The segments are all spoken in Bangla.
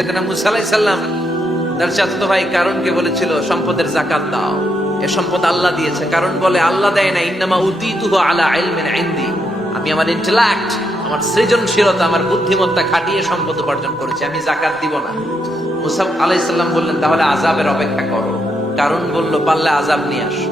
এখানে মুসা আলাইসাল্লাম তার চাচাতো ভাই কারণকে বলেছিল, সম্পদের জাকাত দাও। এ সম্পদ আল্লাহ দিয়েছে। কারণ বলে, আল্লাহ দেয় না ইন্নামা আলা আমি আমার আমার সৃজনশীলতা, আমার বুদ্ধিমত্তা খাটিয়ে সম্পদ উপার্জন করেছি। আমি জাকাত দিব না। মুসা আলাইসাল্লাম বললেন, তাহলে আজাবের অপেক্ষা করো। কারণ বলল, পারলে আজাব নিয়ে আস।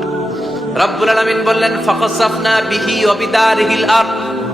রব্বুল আলামিন বললেন, ফাকাসাফনা বিহি ওয়া বিদারিহিল আরদ।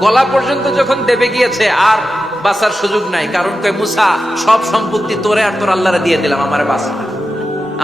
গলা পর্যন্ত যখন দেবে গিয়েছে, আর বাঁচার সুযোগ নাই। কারণ কয়, মুসা, সব সম্পত্তি তোরে আর তোর আল্লাহরে দিয়ে দিলাম, আমারে বাঁচা।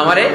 আমারে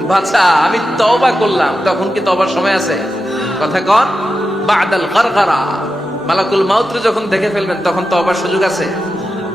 বাঁচা, আমি তওবা করলাম। তখন কি তবার সময় আছে? কথা কন, বাদাল গরগরা। মালাকুল মাউত্র যখন দেখে ফেলবেন, তখন তবার সুযোগ আছে।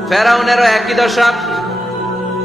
ফেরাউনেরও একই দশা।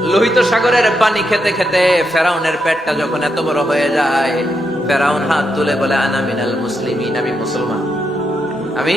লোহিত সাগরের পানি খেতে খেতে ফেরাউনের পেটটা যখন এত বড় হয়ে যায়, ফেরাউন হাত তুলে বলে আনামিনাল মুসলিমিন, আমি মুসলমান। আমি,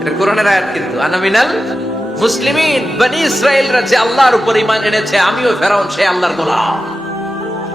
এটা কোরআনের আয়াত কিন্তু। আনামিনাল মুসলিমিন, বনি ইসরায়েলরা যে আল্লাহর উপর ঈমান এনেছে, আমিও ফেরাউন, সে আল্লাহর গোলাম।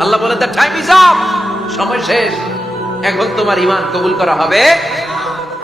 আল্লাহ বলে দ্য টাইম ইজ আপ সময় শেষ। এখন তোমার ঈমান কবুল করা হবে।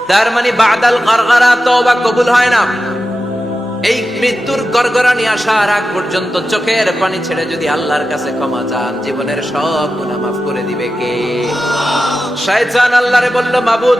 তার মানে বাদাল গরগরা তওবা কবুল হয় না। এই মৃত্যুর গড়গড়ানি আসার আগ পর্যন্ত চোখের পানি ছেড়ে যদি আল্লাহর কাছে ক্ষমা চান, জীবনের সব গুনাহ মাফ করে দিবে কে? শয়তান আল্লাহরে বলল, মাবুদ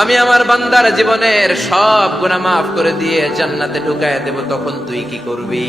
আমি আমার বান্দার জীবনের সব গুনাহ মাফ করে দিয়ে জান্নাতে ঢুকায় দেব, তখন তুই কি করবি?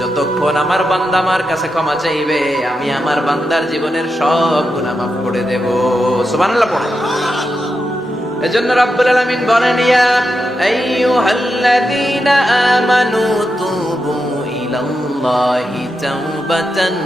যতক্ষণ আমার বান্দা আমার কাছে ক্ষমা চাইবে, আমি আমার বান্দার জীবনের সব গুনাহ মাফ করে দেব। সুবহানাল্লাহ পড়ে। এজন্য রাব্বুল আলামিন বলেন, ইয়া আইয়ুহাল্লাযীনা আমানু তুবু ইলাল্লাহি তাওবাতান।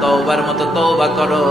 তওবার মতো তৌবা করো।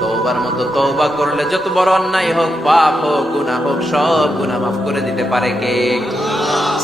তওবার মতো তওবা করলে যত বড় অন্যায় হোক, পাপ হোক, গুনাহ হোক, সব গুনাহ মাফ করে দিতে পারে কে?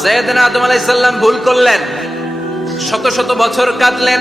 সাইয়েদনা আদম আলাইহিস সালাম ভুল করলেন। শত শত বছর কাঁদলেন।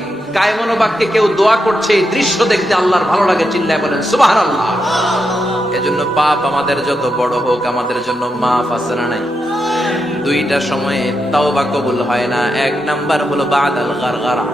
কায়মনো বাক্যে কেউ দোয়া করছে, এই দৃশ্য দেখতে আল্লাহর ভালো লাগে, চিল্লায় বলেন, সুবহানাল্লাহ। এজন্য পাপ আমাদের যত বড় হোক, আমাদের জন্য মাফ আছে না নাই? দুইটা সময়ে তাওবা কবুল হয় না, এক নাম্বার হলো বাদাল গারগারা।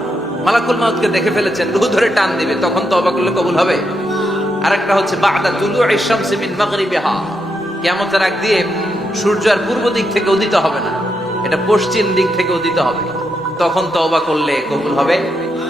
মালাকুল মাউতকে দেখে ফেলেছেন, রুহ ধরে টান দিবে, তখন তওবা করলে কবুল হবে। আরেকটা হচ্ছে, বাদা তুলু শামসি মিন মাগরিবিহা। কিয়ামতের আগ দিয়ে সূর্য আর পূর্ব দিক থেকে উদিত হবে না, এটা পশ্চিম দিক থেকে উদিত হবে। তখন তওবা করলে কবুল হবে।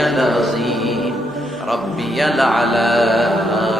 আজিম রব্বিয়াল আলা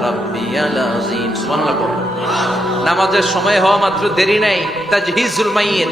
রব্বিয়াল আজিম সুবহানাল্লাহ। নামাজের সময় হওয়া মাত্র দেরি নাই। তাজহিজুল মাইয়িত।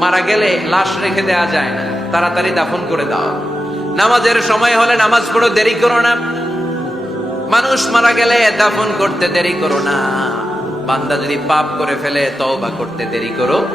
মারা গেলে লাশ রেখে দেয়া যায় না। তাড়াতাড়ি দাফন করে দাও। নামাজের সময় হলে নামাজ পড়ো, দেরি করো না। মানুষ মারা গেলে দাফন করতে দেরি করো না। বান্দা যদি পাপ করে ফেলে, তওবা করতে দেরি করো।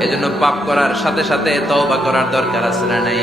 এজন্য পাপ করার সাথে সাথে তওবা করার দরকার আছে না নাই?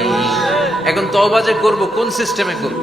এখন তওবা যে করব, কোন সিস্টেমে করব?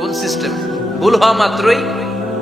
কোন সিস্টেম? ভুল হওয়া মাত্রই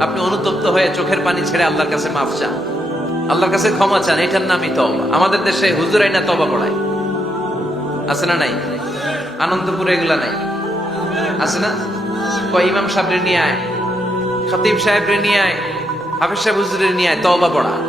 আপনি অনুতপ্ত হয়ে চোখের পানি ছেড়ে আল্লাহর কাছে মাফ চান। আল্লাহর কাছে ক্ষমা চান, এটার নামই তওবা। আমাদের দেশে হুজুরাই না তওবা পড়ায়। আছে না নাই? আনন্দপুরে এগুলা নাই। আছে না? কয় ইমাম সাহেবরে নিয়ে আয়, খতিব সাহেবরে নিয়ে আয়, হাফিজ সাহেব হুজুরের নিয়ে আয়, তওবা পড়া।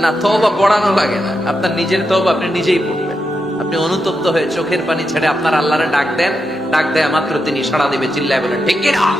না, তওবা পড়ানো লাগে না। আপনার নিজের তওবা আপনি নিজেই পড়বেন। আপনি অনুতপ্ত হয়ে চোখের পানি ছেড়ে আপনার আল্লাহরে ডাক দেন। ডাক দেয় মাত্র তিনি সাড়া দিবে, চিল্লায় বলেন ঠিক না?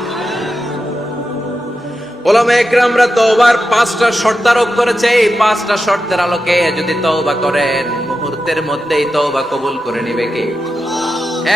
ওলামা একরামরা তওবার পাঁচটা শর্ত আরোপ করেছে। এই পাঁচটা শর্তের আলোকে যদি তওবা করেন, মুহূর্তের মধ্যেই তওবা কবুল করে নেবে কে?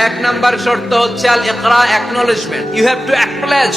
এক নাম্বার শর্ত হচ্ছে আল ইকরা acknowledgement you have to acknowledge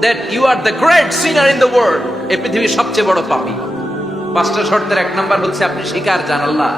that you are the great sinner in the world এই পৃথিবীর সবচেয়ে বড় পাপী। পাঁচটা শর্তের এক নাম্বার হচ্ছে আপনি স্বীকার জান আল্লাহ।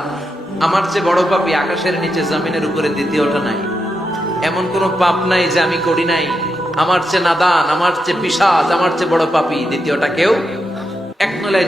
আমার চেয়ে বড় পাপী আকাশের নিচে জমিনের উপরে দ্বিতীয়টা নাই। এমন কোন পাপ নাই যে আমি করি নাই। আমার চেয়ে নাদান আমার চেয়ে পিসাজ আমার চেয়ে বড় পাপী দ্বিতীয়টা কেউ?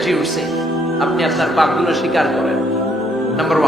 ইউর সিন আপনি আপনার পাপগুলো স্বীকার করেন।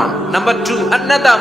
One. Number two, another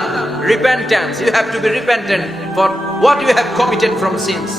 repentance. You have to be repentant for what you have committed from sins.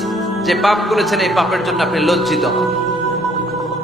যে পাপ করেছেন এই পাপের জন্য আপনি লজ্জিত হন।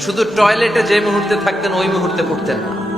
শুধু টয়লেটে যে মুহূর্তে থাকতেন, ওই মুহূর্তে পড়তেন না।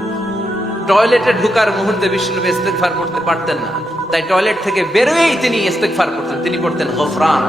টয়লেটে ঢুকার মুহূর্তে বিষ্ণুনবী ইস্তেগফার করতে পারতেন না। তাই টয়লেট থেকে বেরোয়েই তিনি ইস্তেগফার করতেন তিনি পড়তেন গফরান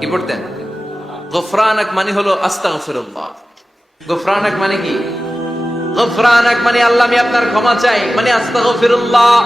কি পড়তেন? গফরানাক মানে হলো আস্তাগফিরুল্লাহ। গফরানাক মানে কি? গফরানাক মানে আল্লাহ, আমি আপনার ক্ষমা চাই। মানে আস্তাগফিরুল্লাহ।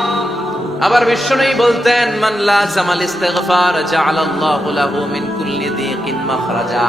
আবার বিষ্ণুই বলতেন, মান লাজামাল ইস্তিগফার জাআলাল্লাহু লাহু মিন কুল্লি দিকিন মাখরাজা।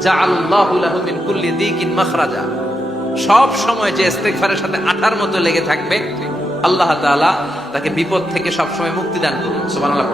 জাআলাল্লাহু লাহু মিন কুল্লি দিকিন মাখরাজা। সব সময় যে ইস্তেগফারের সাথে আঠার মতো লেগে থাকবে, আল্লাহ তাআলা তাকে বিপদ থেকে সব সময় মুক্তি দান করবেন সুবহানাল্লাহ।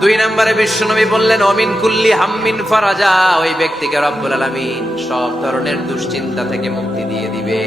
দুই নম্বরে বিশ্বনবী বললেন, অমিন কুল্লি হাম্মিন ফারাজা। ওই ব্যক্তিকে রব্বুল আলামিন সব ধরনের দুশ্চিন্তা থেকে মুক্তি দিয়ে দিবে।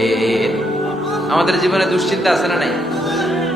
আমাদের জীবনে দুশ্চিন্তা আছে না নাই?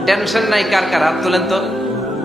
টেনশন নাই কার কার? হাত তোলেন তো।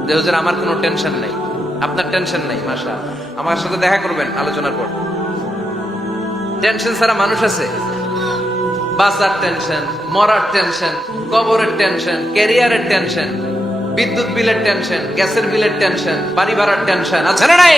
যে, হুজুর, আমার কোনো টেনশন নাই। আপনার টেনশন নাই মাশা আমার সাথে দেখা করবেন আলোচনার পর। টেনশন ছাড়া মানুষ আছে? বাসার টেনশন মরার টেনশন কবরের টেনশন ক্যারিয়ারের টেনশন বিদ্যুৎ বিলের টেনশন গ্যাসের বিলের টেনশন বাড়ি ভাড়ার টেনশন আছে না নাই?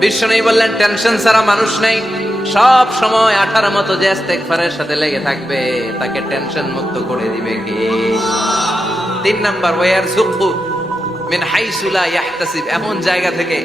বিশ্ব নেই বললেন টেনশন ছাড়া মানুষ নেই। সব সময় আঠার মতো যে সাথে লেগে থাকবে, তাকে টেনশন মুক্ত করে দিবে কে? তিন নাম্বার ওয়ার সুখু মিন হাইসুলা ইয়াহতাসিব। এমন জায়গা থেকে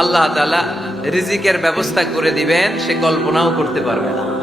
আল্লাহ তাআলা রিজিকের ব্যবস্থা করে দিবেন, সে কল্পনাও করতে পারবে না।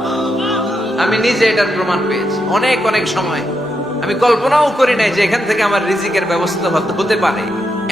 আমি নিজে এটার প্রমাণ পেয়েছি। অনেক অনেক সময় আমি কল্পনাও করি নাই যে এখান থেকে আমার রিজিকের ব্যবস্থা হতে- পারে।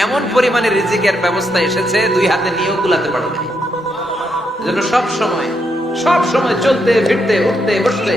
এমন পরিমাণে রিজিকের ব্যবস্থা এসেছে, দুই হাতে নিয়েও কুলাতে পারি নাই। এজন্য সব সময় সব সময় চলতে, ফিরতে, উঠতে, বসতে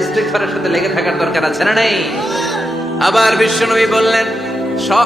ইস্তেগফারের সাথে লেগে থাকার দরকার আছে না নাই? আবার বিশ্বনবী বললেন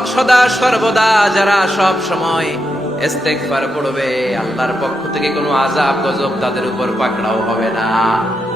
সদা সর্বদা যারা সব সময় ইস্তেগফার পড়বে, আল্লাহর পক্ষ থেকে কোনো আযাব গজব তাদের উপর পাকড়াও হবে না।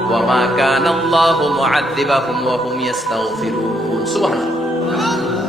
ওয়ামা কানাল্লাহু মুআদ্দিবাহুম ওয়া হুম ইস্তাগফিরুন। সুবহানাল্লাহ।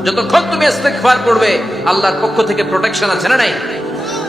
যতক্ষণ তুমি ইস্তেগফার পড়বে, আল্লাহর পক্ষ থেকে প্রোটেকশন আছে না নাই?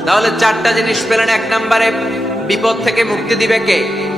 তাহলে চারটা জিনিস পেলেন এক নম্বরে, বিপদ থেকে মুক্তি দিবে কে?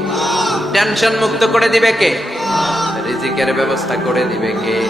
টেনশন মুক্ত করে দিবে কে? রিজিকের ব্যবস্থা করে দিবে কে?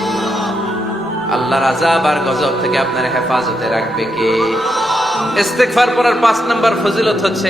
আল্লাহর আজাব আর গজব থেকে আপনার হেফাজতে রাখবে কে? ইস্তেগফার করার পাঁচ নাম্বার ফজিলত হচ্ছে,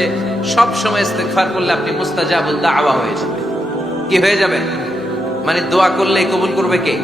সব সময় ইস্তেগফার করলে আপনি মুস্তাজাবুল দাওয়া হয়ে যাবেন। কি হয়ে যাবেন মানে দোয়া করলে কবুল করবে কে?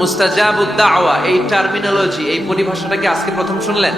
মুস্তাজাবুদ দাওয়া, এই টার্মিনোলজি এই পরিভাষাটা কি আজকে প্রথম শুনলেন?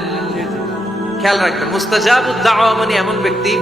খেয়াল রাখবেন, মুস্তাজাবুদ দাওয়া মানে এমন ব্যক্তি,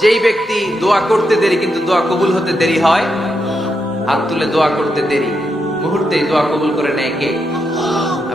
যেই ব্যক্তি দোয়া করতে দেরি কিন্তু দোয়া কবুল হতে দেরি হয়, হাত তুলে দোয়া করতে দেরি, মুহূর্তেই দোয়া কবুল করে নেয় কে?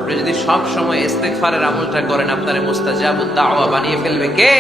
আপনি যদি সব সময় ইস্তেগফারের আমলটা করেন, আপনার মুস্তাজাবুদ দাওয়া বানিয়ে ফেলবে কে?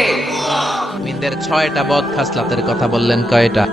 মিনদের ছয়টা বদ খাসলাতের কথা বললেন কয়টা?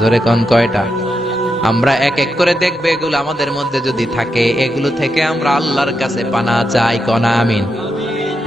জোরে কোন কয়টা? আমরা এক এক করে দেখবে এগুলো আমাদের মধ্যে যদি থাকে, এগুলো থেকে আমরা আল্লাহর কাছে পানা চাই, কনা আমিন?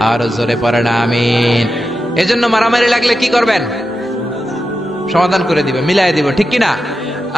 আর জোরে পড়ে না আমিন। এজন্য মারামারি লাগলে কি করবেন? সমাধান করে দিবে, মিলাই দিব, ঠিক কি না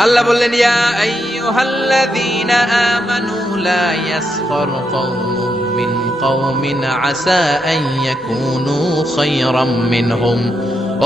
আল্লাহ বললেন, ইয়া আইয়ুহাল্লাযীনা আমানু লা ইয়াসখর কওমুম মিন কওমিন আসা আন ইয়াকুনু খায়রাম মিনহুম।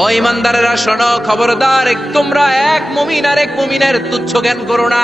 ও ইমানদারেরা শোনো, খবরদার, তোমরা এক মুমিন আর এক মুমিনের তুচ্ছ জ্ঞান করো না।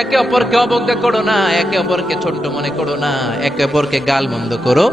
একে অপরকে অবজ্ঞা করো না, একে অপরকে ছোট্ট মনে করো না, একে অপরকে গাল মন্দ করো।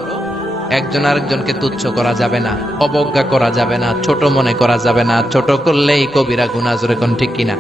একজন আরেকজনকে তুচ্ছ করা যাবে না, অবজ্ঞা করা যাবে না, ছোট মনে করা যাবে না, ছোট করলেই কবিরা গুণা কোন ঠিক কিনা?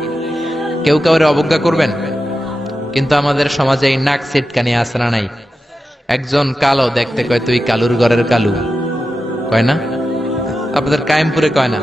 কেউ কাউরে অবজ্ঞা করবেন? কিন্তু আমাদের সমাজে এই নাক সিটকানি আসরা নাই? একজন কালো দেখতে কয়, তুই কালুর ঘরের কালু। কয় না? আপনাদের কায়েমপুরে কয় না?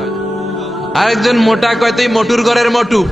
আরেকজন মোটা কয়, তুই মোটুর ঘরের মোটু।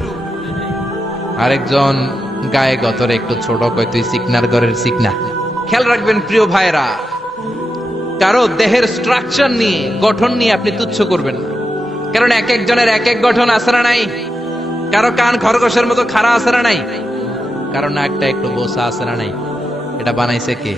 আরেকজন গায়ে গতরে একটু ছোট কয়, তুই সিকনার ঘরের সিকনা। খেয়াল রাখবেন প্রিয় ভাইরা কারও দেহের স্ট্রাকচার নিয়ে, গঠন নিয়ে আপনি তুচ্ছ করবেন না। কারণ এক একজনের এক এক গঠন আসরা নাই? কারও কান খরগোশের মতো খাড়া আসরা নাই? কারণ নাকটা একটু বোসা আসরা নাই এটা বানাইছে কে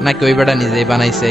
নাকি ওই বেটা নিজেই বানাইছে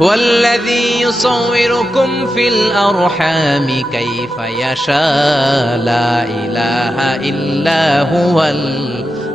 والذي يصوركم في الأرحام كيف يشاء لا إله إلا هو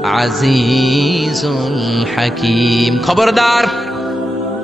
العزيز الحكيم খবরদার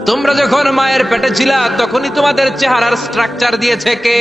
তোমরা যখন মায়ের পেটে ছিলা তখনই তোমাদের চেহারার স্ট্রাকচার দিয়েছে কে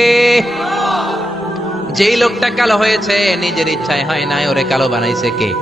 যেই লোকটা কালো হয়েছে, নিজের ইচ্ছায় হয় নাই, ওরে কালো বানাইছে কে?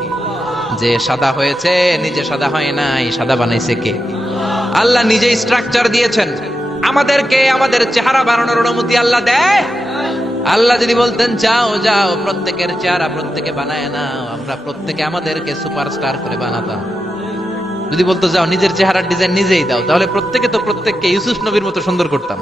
যে সাদা হয়েছে, নিজে সাদা হয় নাই, সাদা বানাইছে কে? আল্লাহ নিজেই স্ট্রাকচার দিয়েছেন। আমাদেরকে আমাদের চেহারা বানানোর অনুমতি আল্লাহ দেয়। আল্লাহ যদি বলতেন, যাও যাও, প্রত্যেকের চেহারা প্রত্যেকে বানায় না আমরা প্রত্যেকে আমাদেরকে সুপারস্টার করে বানাতাম। যদি বলতো, যাও, নিজের চেহারার ডিজাইন নিজেই দাও, তাহলে প্রত্যেকে তো প্রত্যেককে ইউসুফ নবীর মতো সুন্দর করতাম।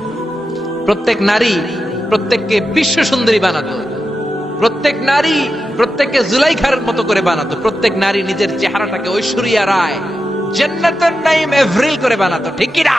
প্রত্যেক নারী প্রত্যেককে বিশ্ব সুন্দরী বানাতো। প্রত্যেক নারী প্রত্যেককে জুলাইখার মতো করে বানাতো। প্রত্যেক নারী নিজের চেহারাটাকে ঐশ্বরিয়া রায় জান্নাতুন নাইম এভরিল করে বানাতো, ঠিক না?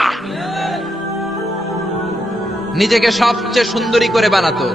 নিজেকে সবচেয়ে সুন্দরী করে বানাতো।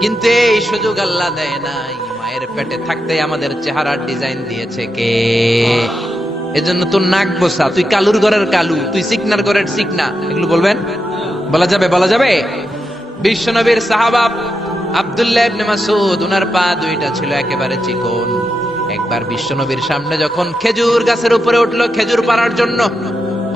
কিন্তু এই সুযোগ আল্লাহ দেয় নাই। মায়ের পেটে থাকতে আমাদের চেহারার ডিজাইন দিয়েছে কে? এজন্য তোর নাক বসা, তুই কালুর ঘরের কালু, তুই সিকনার ঘরের সিকনা। এগুলো বলবেন? বলা যাবে বলা যাবে? বিশ্বনবীর সাহাবা আব্দুল্লাহ ইবনে মাসুদ উনার পা দুইটা ছিল একেবারে চিকন। একবার বিশ্বনবীর সামনে যখন খেজুর গাছের উপরে উঠল, খেজুর পাড়ার জন্য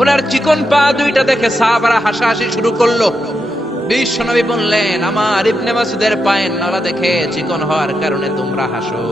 ওনার চিকন পা দুইটা দেখে সাহাবারা হাসাহাসি শুরু করল। বিশ্বনবী বললেন, আমার ইবনে মাসুদের পায়ের নলা দেখে চিকন হওয়ার কারণে তোমরা হাসো।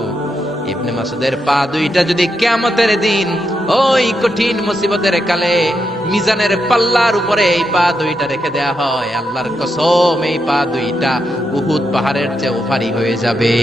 ইবনে মাসুদের পা দুইটা যদি কেয়ামতের দিন ওই কঠিন মুসিবতের কালে মিজানের পাল্লার উপরে এই পা দুইটা রেখে দেয়া হয়, আল্লাহর কসম এই পা দুইটা উহুদ পাহাড়ের চেয়ে ভারী হয়ে যাবে।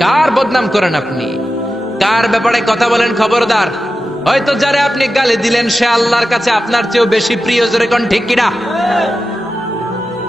কার বদনাম করেন আপনি? কার ব্যাপারে কথা বলেন খবরদার? হয়তো যারে আপনি গালি দিলেন, সে আল্লাহর কাছে আপনার চেয়েও বেশি প্রিয় জোরে কোন ঠিক কিনা?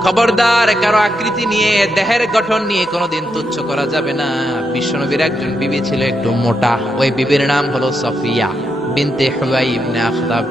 খবরদার, কারও আকৃতি নিয়ে, দেহের গঠন নিয়ে কোনোদিন তুচ্ছ করা যাবে না। বিশ্বনবীর একজন বিবি ছিল একটু মোটা। ওই বিবির নাম হলো সফিয়া বিনতে হুয়াই ইবনে আখতাব।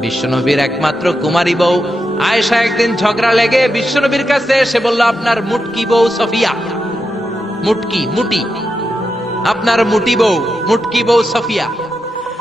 বিশ্বনবীর একমাত্র কুমারী বউ। আয়েশা একদিন ঝগড়া লেগে বিশ্বনবীর কাছে এসে বলল, আপনার মুটকি বউ সফিয়া। মুটকি, মুটি। আপনার মুটি বউ, মুটকি বউ সফিয়া।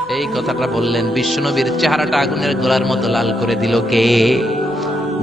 এই কথাটা বললেন। বিশ্বনবীর চেহারাটা আগুনের গোলার মতো লাল করে দিল কে?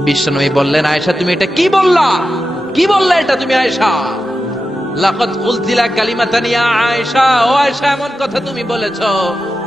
বিশ্বনবী বললেন, আয়েশা, তুমি এটা কি বললা? কি বললা এটা তুমি, আয়েশা? লাকাত কুলতিলা কালিমাতান, ইয়া আয়েশা, ও আয়েশা, এমন কথা তুমি বলেছ।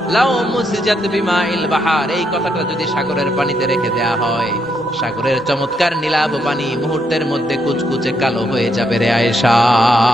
লাউ মুসিজাত বিমাইল বাহার, এই কথাটা যদি সাগরের পানিতে রেখে দেয়া হয়, সাগরের চমৎকার নীলাভ পানি মুহূর্তের মধ্যে কুচকুচে কালো হয়ে যাবে রে আয়েশা।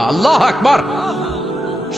আল্লাহ আকবার!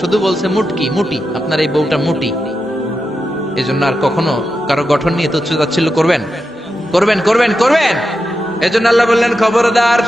শুধু বলছে মুটকি, মুটি, আপনার এই বউটা মুটি। এজন্য আর কখনো কারও গঠন নিয়ে তুচ্ছ তাচ্ছিল্য করবেন? করবেন করবেন করবেন। এজন্য আল্লাহ বললেন, খবরদার,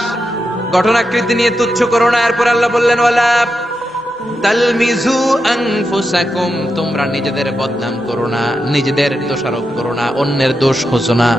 গঠনাকৃতি নিয়ে তুচ্ছ করো না। এরপর আল্লাহ বললেন, ওয়ালা তালমিজু আনফুসাকুম, তোমরা নিজেদের বদনাম করো না, নিজেদের দোষারোপ করো না, অন্যের দোষ খোঁজো না।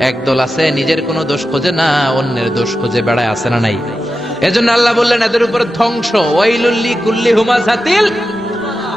একদল আছে, নিজের কোনো দোষ খোঁজে না, অন্যের দোষ খোঁজে বেড়ায় আছে না নাই। এজন্য আল্লাহ বললেন, এদের উপর ধ্বংস। ওয়াইলুল্লি কুল্লি হুমাজাতিল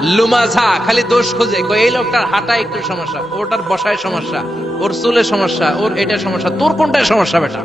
লুমাঝা, খালি দোষ খোঁজে। এই লোকটার হাঁটা একটু সমস্যা, ওটার বসায় সমস্যা, ওর চুলে সমস্যা, ওর এটা সমস্যা, তোর কোনটায় সমস্যা বেটা?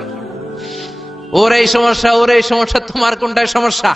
ওর এই সমস্যা, ওর এই সমস্যা, তোমার কোনটায় সমস্যা?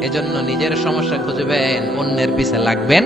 এজন্য নিজের সমস্যা খুঁজবেন, অন্যের পিছে লাগবেন।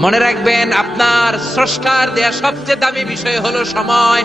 মনে রাখবেন, আপনার স্রষ্টার দেয়া সবচেয়ে দামি বিষয় হলো সময়।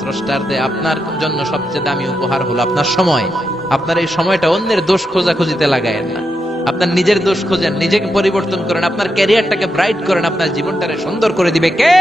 স্রষ্টার দেয়া আপনার জন্য সবচেয়ে দামি উপহার হলো আপনার সময়। আপনার এই সময়টা অন্যের দোষ খোঁজাখুঁজিতে লাগায়েন না। আপনার নিজের দোষ খোঁজেন, নিজেকে পরিবর্তন করেন, আপনার ক্যারিয়ারটাকে ব্রাইট করেন, আপনার জীবনটাকে সুন্দর করে দিবে কে?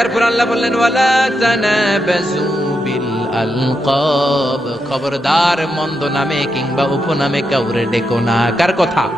এরপর আল্লাহ বললেন, ওয়ালা তানাবাজু বিল আলকাব খবরদার মন্দ নামে কিংবা উপনামে কাউরে ডেকো না। কার কথা?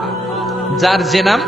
যার যে নাম,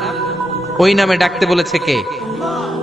ওই নামে ডাকতে বলেছে কে?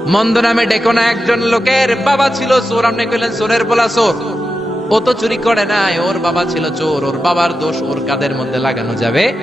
মন্দ নামে ডেকো না একজন লোকের। বাবা ছিল চোর আপনি কইলেন চোরের বলা চোর ও তো চুরি করে নাই, ওর বাবা ছিল চোর, ওর বাবার দোষ ওর কাদের মধ্যে লাগানো যাবে?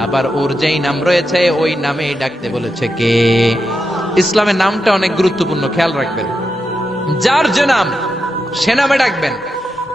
আবার ওর যেই নাম রয়েছে, ওই নামেই ডাকতে বলেছে কে? ইসলামের নামটা অনেক গুরুত্বপূর্ণ, খেয়াল রাখবেন। যার যে নাম, সে নামে ডাকবেন।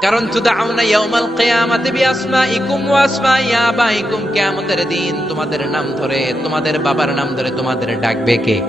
কারণ, তুদাউনা ইয়াউমাল কিয়ামাতি বিআসমাইকুম ওয়া আসমাই আবাইকুম কিয়ামতের দিন তোমাদের নাম ধরে, তোমাদের বাবার নাম ধরে তোমাদের ডাকবে কে?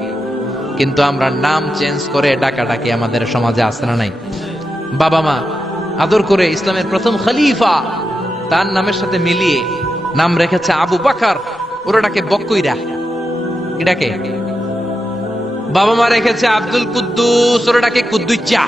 কিন্তু আমরা নাম চেঞ্জ করে ডাকাডাকি আমাদের সমাজে আসে না নাই? বাবা মা আদর করে ইসলামের প্রথম খলিফা। তার নামের সাথে মিলিয়ে নাম রেখেছে আবু বাকার। ওরা ডাকে বক্কইরা এটাকে বাবা মা রেখেছে আব্দুল কুদ্দুস। ওরা ডাকে কুদ্দুচ্চা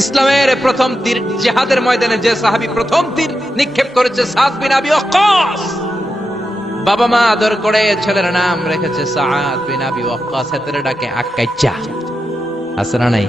ইসলামের প্রথম তীর জেহাদের ময়দানে যে সাহাবি প্রথম তীর নিক্ষেপ করেছে সাদ বিন আবি ওয়াক্কাস। বাবা মা আদর করে ছেলের নাম রেখেছে সাদ বিন আবি ওয়াক্কাস। হেতরে ডাকে আক্কাইচা না নাই?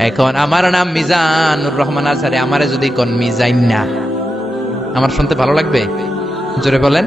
এখন আমার নাম মিজানুর রহমান আজহারি, আমারে যদি কোন মিজাইন না। আমার শুনতে ভালো লাগবে? জোরে বলেন।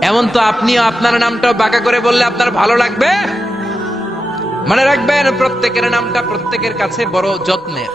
এমন তো আপনিও আপনার নামটা বাঁকা করে বললে আপনার ভালো লাগবে? মনে রাখবেন, প্রত্যেকের নামটা প্রত্যেকের কাছে বড় যত্নের।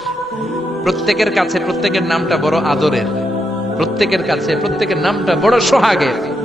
প্রত্যেকের কাছে প্রত্যেকের নামটা বড় আদরের। প্রত্যেকের কাছে প্রত্যেকের নামটা বড় সোহাগের।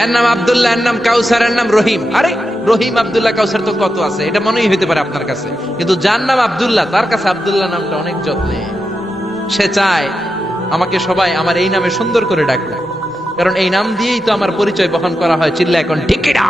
এর নাম আব্দুল্লাহ, এর নাম কাউসার, এর নাম রহিম। আরে, রহিম আব্দুল্লাহ কাউসার তো কত আছে? এটা মনেই হইতে পারে আপনার কাছে। কিন্তু যার নাম আব্দুল্লাহ, তার কাছে আব্দুল্লাহ নামটা অনেক যত্নে। সে চায়, আমাকে সবাই আমার এই নামে সুন্দর করে ডাকবে কারণ এই নাম দিয়েই তো আমার পরিচয় বহন করা হয় চিল্লা এখন ঠিকিরা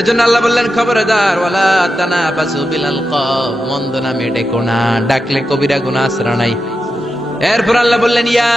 এজন্য আল্লাহ বললেন, খবরদার, ওয়ালা তানাবাসু বিল আলকাব মন্দ নামে ডেকো না। ডাকলে কবিরা গুনাহ আসরা নাই। এরপর আল্লাহ বললেন, ইয়া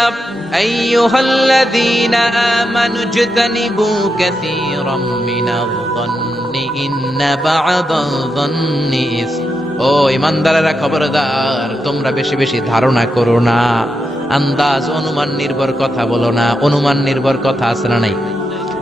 আইয়ুহাল্লাযীনা আমানু জতানিবু কাসীরাম মিনায-যন্নি ইন্না বা'দায-যন্নি ইসম ও ইমানদারেরা, খবরদার, তোমরা বেশি বেশি ধারণা করো না। আন্দাজ, অনুমান নির্ভর কথা বলো না। অনুমান নির্ভর কথা আছে না নাই?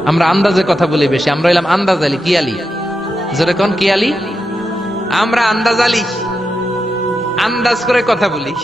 আমরা আন্দাজে কথা বলি বেশি। আমরা হইলাম আন্দাজ আলী, কি আলী? যেরকম কি আলী? আমরা আন্দাজ আলী। আন্দাজ করে কথা বলি।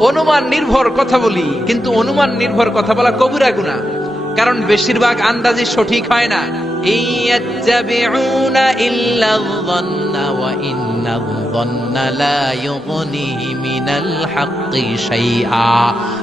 অনুমান নির্ভর কথা বলি, কিন্তু অনুমান নির্ভর কথা বলা কবিরা গুণা। কারণ বেশিরভাগ আন্দাজি সঠিক হয় না।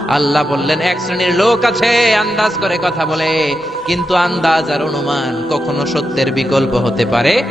আল্লাহ বললেন, এক শ্রেণির লোক আছে, আন্দাজ করে কথা বলে, কিন্তু আন্দাজ আর অনুমান কখনো সত্যের বিকল্প হতে পারে।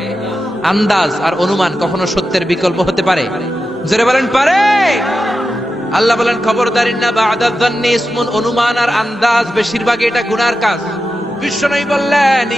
আন্দাজ আর অনুমান কখনো সত্যের বিকল্প হতে পারে। জোরে বলেন, পারে! আল্লাহ বলেন খবরদারি না বা আদাদান্নি ইসমুন অনুমান আর আন্দাজ। বেশিরভাগ এটা গুনার কাজ। বললেন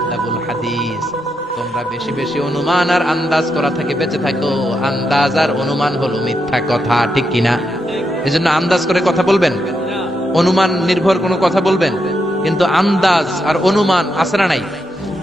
কিতাবুল হাদিস। তোমরা বেশি বেশি অনুমান আর আন্দাজ করা থেকে বেঁচে থাকো। আন্দাজ আর অনুমান হলো মিথ্যা কথা, ঠিক কিনা আন্দাজ করে কথা বলবেন। অনুমান নির্ভর কোনো কথা বলবেন। কিন্তু আন্দাজ আর অনুমান না নাই?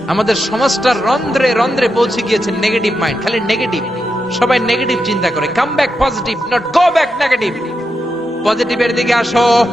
আমাদের সমাজটার রন্ধ্রে রন্ধ্রে পৌঁছে গিয়েছে নেগেটিভ মাইন্ড খালি নেগেটিভ সবাই নেগেটিভ চিন্তা করে। Come back positive not go back negative পজিটিভের দিকে আসো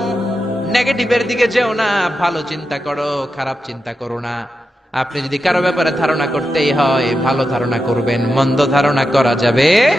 নেগেটিভের দিকে যেও না। ভালো চিন্তা করো, খারাপ চিন্তা করো না। আপনি যদি কারও ব্যাপারে ধারণা করতেই হয়, ভালো ধারণা করবেন। মন্দ ধারণা করা যাবে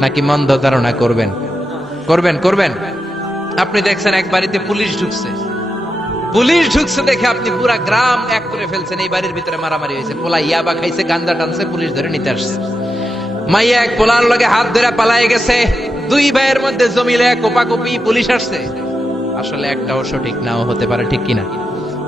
নাকি মন্দ ধারণা করবেন? করবেন করবেন। আপনি দেখছেন এক বাড়িতে পুলিশ ঢুকছে। পুলিশ ঢুকছে দেখে আপনি পুরা গ্রাম এক করে ফেলছেন। এই বাড়ির ভিতরে মারামারি হয়েছে। পোলা ইয়াবা খাইছে, গান্দা টানছে, পুলিশ ধরে নিতে আসছে। মাইয়া এক পোলার লগে হাত ধরে পালায়ে গেছে। দুই ভাইয়ের মধ্যে জমিলে কোপাকুপি পুলিশ আসছে। আসলে একটাও সঠিক নাও হতে পারে ঠিক কিনা?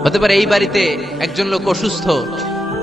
হতে পারে এই বাড়িতে একজন লোক অসুস্থ,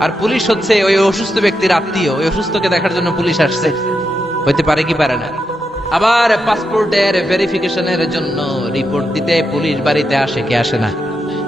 আর পুলিশ হচ্ছে ওই অসুস্থ ব্যক্তির আত্মীয়। ওই অসুস্থকে দেখার জন্য পুলিশ আসছে। হইতে পারে কি পারে না। আবার পাসপোর্টের ভেরিফিকেশনের জন্য রিপোর্ট দিতে পুলিশ বাড়িতে আসে কি আসে না।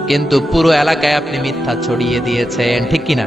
কিন্তু পুরো এলাকায় আপনি মিথ্যা ছড়িয়ে দিয়েছেন, ঠিক কিনা?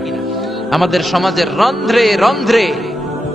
আমাদের সমাজের রন্ধ্রে রন্ধ্রে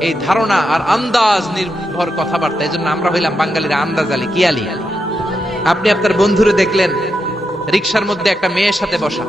এই ধারণা আর আন্দাজ নির্ভর কথাবার্তা এই জন্য আমরা হইলাম বাঙালিরা আন্দাজ আলী কি আলী আপনি আপনার বন্ধুরে দেখলেন রিক্সার মধ্যে একটা মেয়ের সাথে বসা।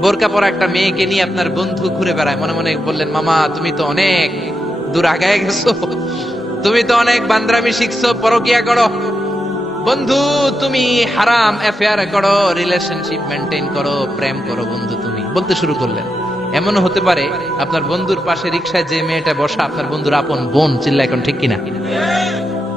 বোরকা পরা একটা মেয়েকে নিয়ে আপনার বন্ধু ঘুরে বেড়ায়। মনে মনে বললেন, মামা, তুমি তো অনেক দূর আগায় গেছো। তুমি তো অনেক বান্দ্রামি শিখছো, পরকিয়া করো। বন্ধু, তুমি হারাম অ্যাফেয়ার করো, রিলেশনশিপ মেনটেন করো, প্রেম করো, বন্ধু তুমি। বলতে শুরু করলেন। এমন হতে পারে আপনার বন্ধুর পাশে রিক্সায় যে মেয়েটা বসা, আপনার বন্ধুর আপন বোন চিল্লা এখন ঠিক কিনা?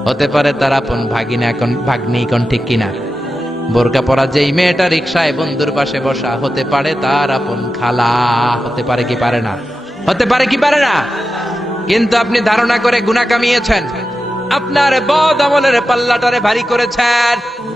হতে পারে তার আপন ভাগিনা এখন, ভাগ্নি এখন ঠিক কিনা? বোরকা পরা যেই মেয়েটা রিক্সায় বন্ধুর পাশে বসা, হতে পারে তার আপন খালা, হতে পারে কি পারে না? হতে পারে কি পারে না? কিন্তু আপনি ধারণা করে গুণা কামিয়েছেন। আপনার বদ আমলের পাল্লাটারে ভারী করেছেন।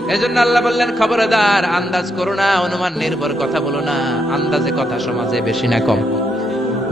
এজন্য আল্লাহ বললেন, খবরদার, আন্দাজ করো না, অনুমান নির্ভর কথা বলো না। আন্দাজে কথা সমাজে বেশি না কম।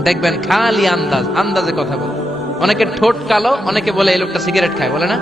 দেখবেন খালি আন্দাজ, আন্দাজে কথা বলে। অনেকে ঠোঁট কালো, অনেকে বলে এই লোকটা সিগারেট খায়, বলে না?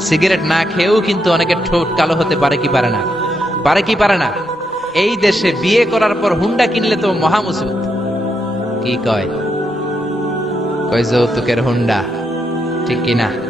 সিগারেট না খেয়েও কিন্তু অনেকে ঠোঁট কালো হতে পারে কি পারে না। পারে কি পারে না? এই দেশে বিয়ে করার পর হুন্ডা কিনলে তো মহা মুসিবত। কি কয়? কয়, যৌতুকের হুন্ডা, ঠিক কিনা?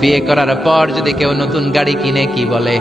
বিয়ে করার পর যদি কেউ নতুন গাড়ি কিনে, কি বলে?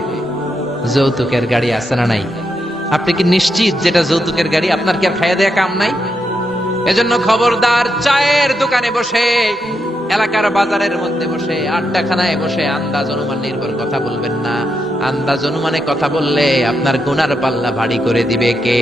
যৌতুকের গাড়ি আছে না নাই? আপনি কি নিশ্চিত যেটা যৌতুকের গাড়ি? আপনার কি আর খাইয়া দেয়া কাম নাই? এজন্য খবরদার চায়ের দোকানে বসে, এলাকার বাজারের মধ্যে বসে, আড্ডাখানায় বসে আন্দাজ অনুমান নির্ভর কথা বলবেন না। আন্দাজ অনুমানে কথা বললে আপনার গুনার পাল্লা ভারী করে দিবে কে?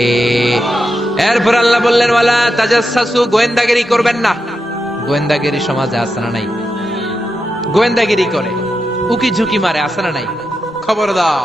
এরপর আল্লাহ বললেন, ওয়ালা তাজাসসু গোয়েন্দাগিরি করবেন না। গোয়েন্দাগিরি সমাজে না নাই? গোয়েন্দাগিরি করে। উকি ঝুঁকি মারে আসে না নাই? খবর দাও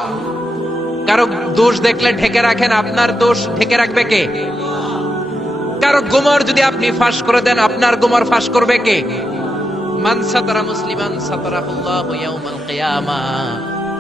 কারও দোষ দেখলে ঢেকে রাখেন, আপনার দোষ ঢেকে রাখবে কে? কারও গোমর যদি আপনি ফাঁস করে দেন, আপনার গোমর ফাঁস করবে কে? মান সাতারা মুসলিমান হইয়া ইয়াউমাল কিয়ামা।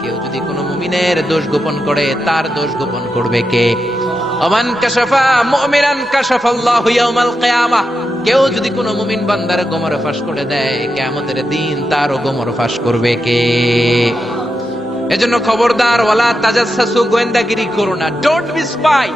কেউ যদি কোনো মুমিনের দোষ গোপন করে, তার দোষ গোপন করবে কে? অমান কাশাফা মুমিনান কাশাফাল্লাহু ইয়াউমাল কিয়ামা। কেউ যদি কোনো মুমিন বান্দার গোমর ফাঁস করে দেয়, কিয়ামতের দিন তারও গোমর ফাঁস করবে কে? এজন্য খবরদার, ওয়ালা তাজাসসু গোয়েন্দাগিরি করো না। ডোন্ট বি স্পাই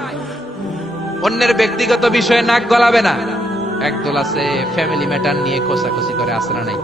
অন্যের ব্যক্তিগত বিষয়ে নাক গলাবে না। একদল আছে ফ্যামিলি ম্যাটার নিয়ে খোঁজাখুঁজি করে, আসে না নাই।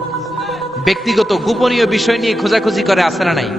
ব্যক্তিগত গোপনীয় বিষয় নিয়ে খোঁজাখুঁজি করে, আসে না নাই।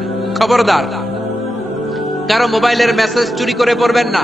খবরদার। কারও মোবাইলের মেসেজ চুরি করে পড়বেন না।